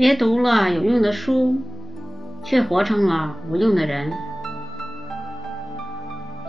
别读了有用的书，却活成了无用的人。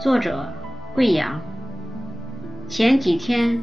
作者：贵阳。前几天，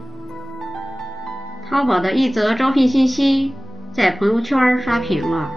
淘宝的一则招聘信息在朋友圈刷屏了：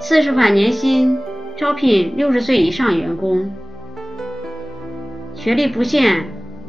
四十万年薪，招聘六十岁以上员工，学历不限，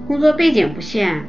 工作背景不限，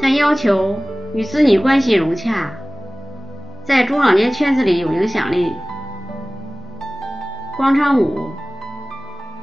但要求与子女关系融洽。在中老年圈子里有影响力，广场舞，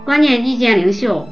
关键意见领袖，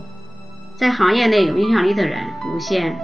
在行业内有影响力的人有限，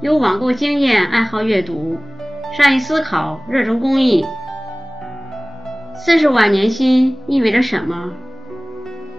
有网购经验，爱好阅读，善于思考，热衷公益。四十万年薪意味着什么？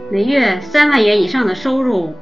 每月三万元以上的收入。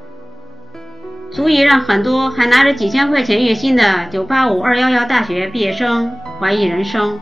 足以让很多还拿着几千块钱月薪的985、211大学毕业生怀疑人生。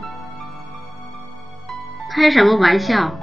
开什么玩笑！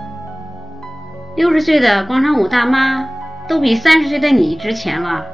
六十岁的广场舞大妈都比三十岁的你值钱了。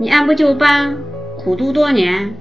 你按部就班，苦读多年，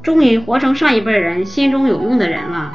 终于活成上一辈人心中有用的人了。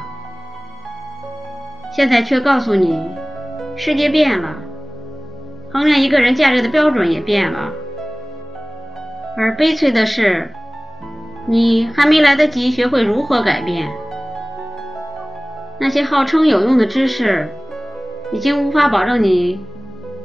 现在却告诉你，世界变了，衡量一个人价值的标准也变了。而悲催的是，你还没来得及学会如何改变。那些号称有用的知识，已经无法保证你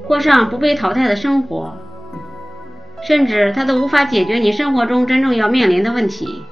过上不被淘汰的生活，甚至它都无法解决你生活中真正要面临的问题。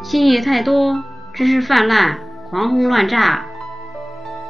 信息太多，知识泛滥，狂轰乱炸，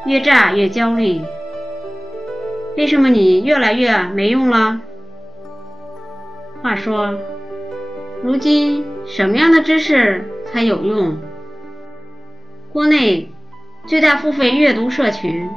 越炸越焦虑。为什么你越来越没用了？话说，如今什么样的知识才有用？国内最大付费阅读社群，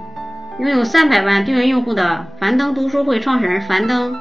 拥有三百万订阅用户的樊登读书会创始人樊登，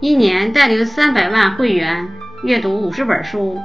一年带领三百万会员阅读五十本书。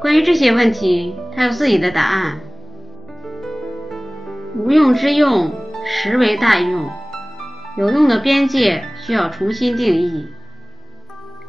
关于这些问题，他有自己的答案。无用之用，实为大用。有用的边界需要重新定义。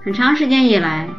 很长时间以来，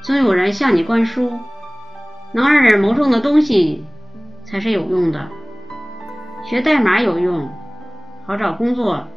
总有人向你灌输，能让人谋生的东西才是有用的。学代码有用，好找工作；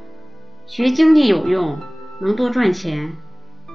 学经济有用，能多赚钱；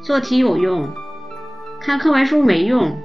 做题有用，看课外书没用。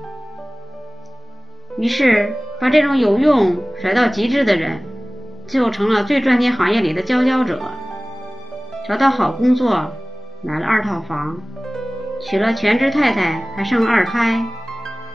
于是，把这种有用甩到极致的人，最后成了最赚钱行业里的佼佼者。找到好工作，买了二套房，娶了全职太太，还生二胎。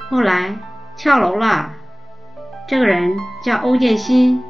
后来跳楼了。这个人叫欧建新，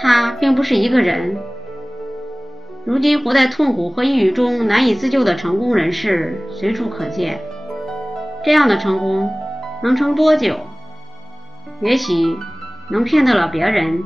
他并不是一个人。如今活在痛苦和抑郁中难以自救的成功人士随处可见。这样的成功能撑多久？也许能骗得了别人。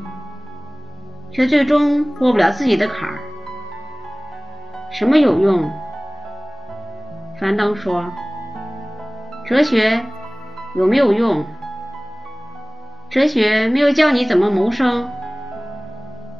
却最终过不了自己的坎儿。什么有用？樊登说：“哲学有没有用？哲学没有教你怎么谋生。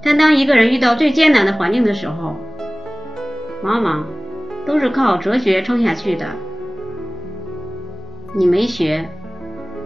但当一个人遇到最艰难的环境的时候，往往都是靠哲学撑下去的。你没学，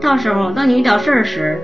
到时候当你遇到事儿时，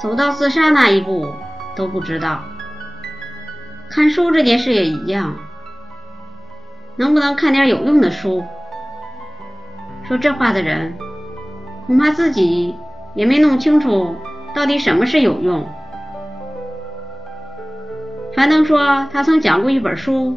走到自杀那一步。”都不知道，看书这件事也一样，能不能看点有用的书？说这话的人，恐怕自己也没弄清楚到底什么是有用。樊登说，他曾讲过一本书，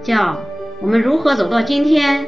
叫《我们如何走到今天》，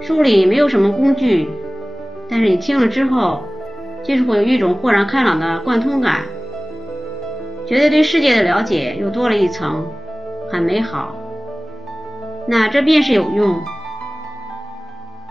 书里没有什么工具，但是你听了之后，就是会有一种豁然开朗的贯通感。觉得对世界的了解又多了一层，很美好。那这便是有用。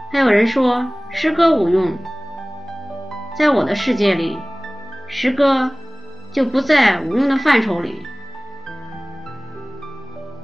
还有人说诗歌无用，在我的世界里，诗歌就不在无用的范畴里。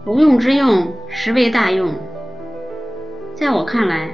无用之用，实为大用。在我看来，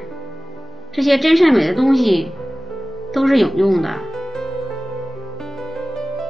这些真善美的东西都是有用的。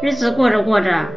日子过着过着。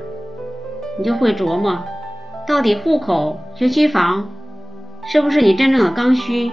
你就会琢磨，到底户口、学区房是不是你真正的刚需？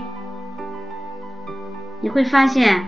你会发现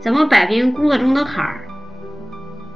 怎么摆平工作中的坎儿，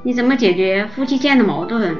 你怎么解决夫妻间的矛盾，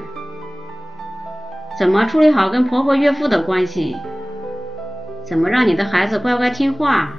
怎么处理好跟婆婆岳父的关系，怎么让你的孩子乖乖听话，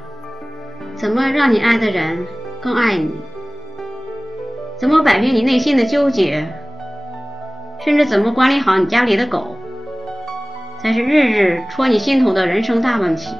怎么让你爱的人更爱你，怎么摆平你内心的纠结，甚至怎么管理好你家里的狗，才是日日戳你心头的人生大问题。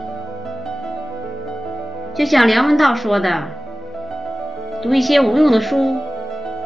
就像梁文道说的：“读一些无用的书，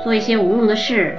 做一些无用的事，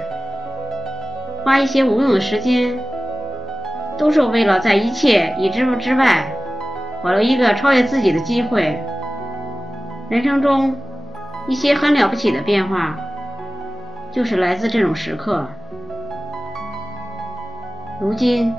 花一些无用的时间，都是为了在一切已知之外，保留一个超越自己的机会。人生中一些很了不起的变化，就是来自这种时刻。如今，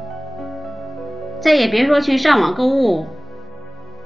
再也别说去上网购物。”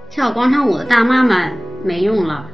跳广场舞的大妈们没用了。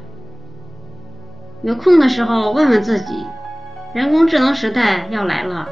有空的时候问问自己，人工智能时代要来了，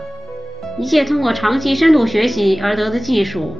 一切通过长期深度学习而得的技术，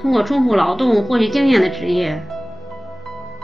通过重复劳动获取经验的职业，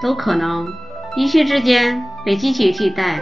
都可能一夕之间被机器替代。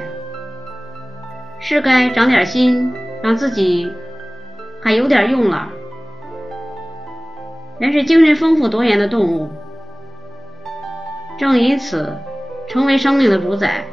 是该长点心，让自己还有点用了。人是精神丰富多元的动物。正因此，成为生命的主宰。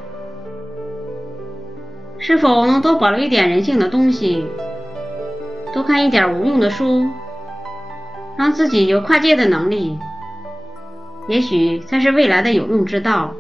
是否能多保留一点人性的东西，多看一点无用的书，让自己有跨界的能力，也许才是未来的有用之道。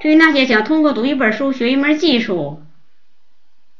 至于那些想通过读一本书学一门技术，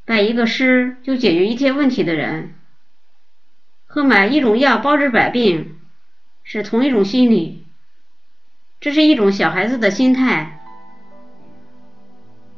拜一个诗就解决一切问题的人，和买一种药包治百病是同一种心理。这是一种小孩子的心态。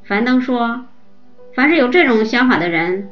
樊登说：“凡是有这种想法的人，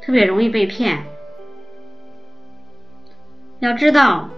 特别容易被骗。要知道，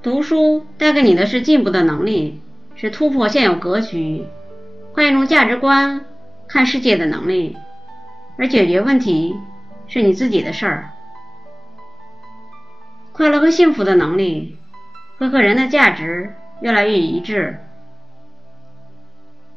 读书带给你的是进步的能力，是突破现有格局、换一种价值观看世界的能力，而解决问题是你自己的事儿。快乐和幸福的能力会和人的价值。”越来越一致。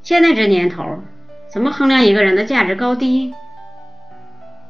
现在这年头，怎么衡量一个人的价值高低？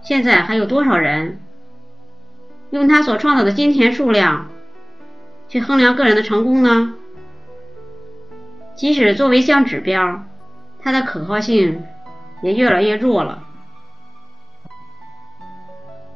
现在还有多少人用他所创造的金钱数量去衡量个人的成功呢？即使作为一项指标，它的可靠性也越来越弱了。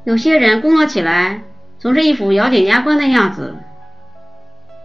有些人工作起来总是一副咬紧牙关的样子。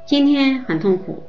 今天很痛苦，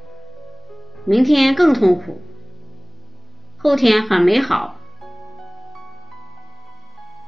明天更痛苦，后天很美好。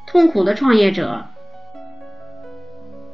痛苦的创业者，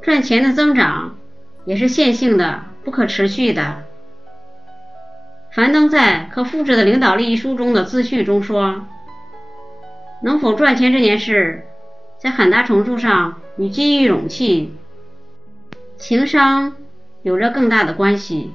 赚钱的增长也是线性的、不可持续的。樊登在《可复制的领导力》一书中的自序中说：“能否赚钱这件事，在很大程度上与机遇、勇气、情商。”有着更大的关系，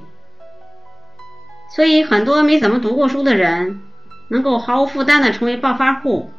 所以很多没怎么读过书的人能够毫无负担的成为暴发户。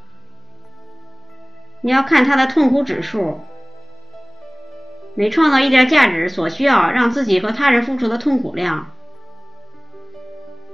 你要看他的痛苦指数，每创造一点价值所需要让自己和他人付出的痛苦量，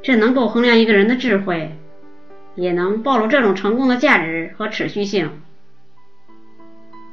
这能够衡量一个人的智慧，也能暴露这种成功的价值和持续性。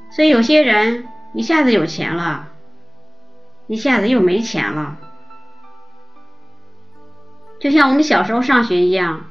所以有些人一下子有钱了。一下子又没钱了，就像我们小时候上学一样，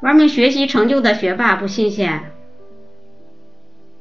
玩命学习成就的学霸不新鲜，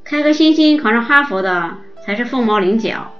开开心心考上哈佛的才是凤毛麟角。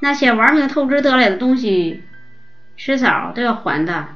那些玩命透支得来的东西，迟早都要还的。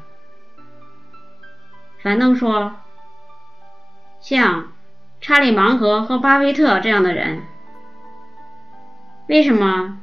樊登说，像查理芒格和巴菲特这样的人，为什么？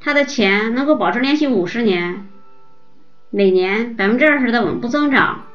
他的钱能够保持连续五十年，每年百分之二十的稳步增长，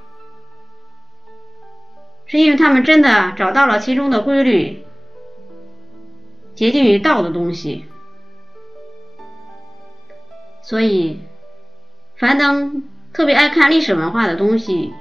是因为他们真的找到了其中的规律，接近于道的东西。所以，樊登特别爱看历史文化的东西，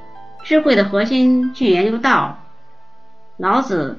智慧的核心去研究道。老子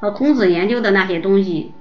和孔子研究的那些东西，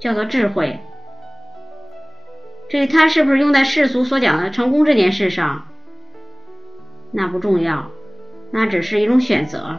叫做智慧。对他是不是用在世俗所讲的成功这件事上，那不重要，那只是一种选择。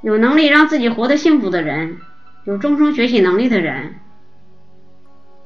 有能力让自己活得幸福的人，有终生学习能力的人，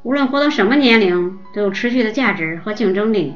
无论活到什么年龄，都有持续的价值和竞争力。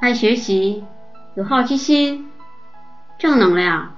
爱学习，有好奇心，正能量，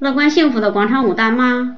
乐观幸福的广场舞大妈，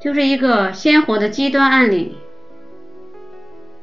就是一个鲜活的极端案例。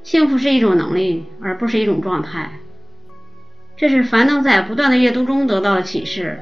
幸福是一种能力，而不是一种状态。这是樊登在不断的阅读中得到的启示，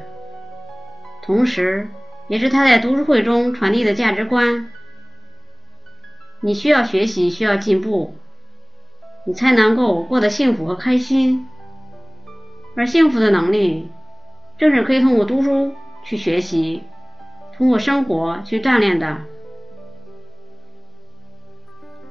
同时也是他在读书会中传递的价值观。你需要学习，需要进步，你才能够过得幸福和开心。而幸福的能力，正是可以通过读书去学习，通过生活去锻炼的。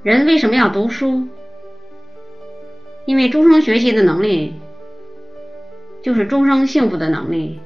人为什么要读书？因为终生学习的能力。就是终生幸福的能力。